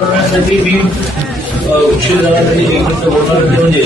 करण्यासाठी मी उशीर झाला तरी म्हणजे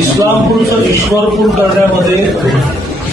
इस्लामपूरचं ईश्वरपूर करण्यामध्ये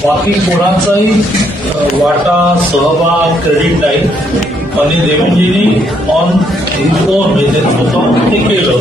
बाकी कोणाचाही वाटा सहभाग क्रेडिट नाही. आणि देवेंजीनी ऑन हिज ओन म्हणजे स्वतः ते केलं.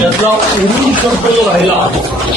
त्यातला उरून शब्द जो राहिला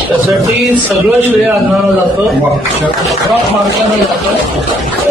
त्यासाठी सगळं श्रेय आणणारं जातं. अकरा मार्कानं जातं.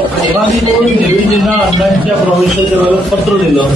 कोणाने मिळून देवेंजींना अण्णांच्या प्रवेशाच्या वेळेला पत्र दिलं.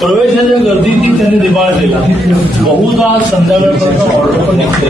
प्रवेशाच्या गर्दीची त्यांनी दिवाळ केला. बहुधा संध्याकाळपर्यंत ऑर्डर पण निघते.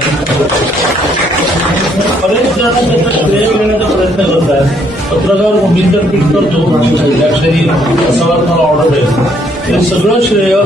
बरेच जण त्याचा श्रेय घेण्याचा प्रयत्न करत आहेत. पत्रकार गोविंदर पीठ करतो म्हणजे अक्षरी असं मला ऑर्डर आहे हे सगळं श्रेय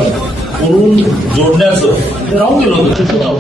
करून जोडण्याचं. ते राहून गेलो होतं. राहून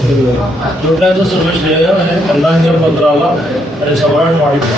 जोडण्याचं सगळं श्रेय हे अण्णांच्या पत्राला आणि सम्राट वाढीला.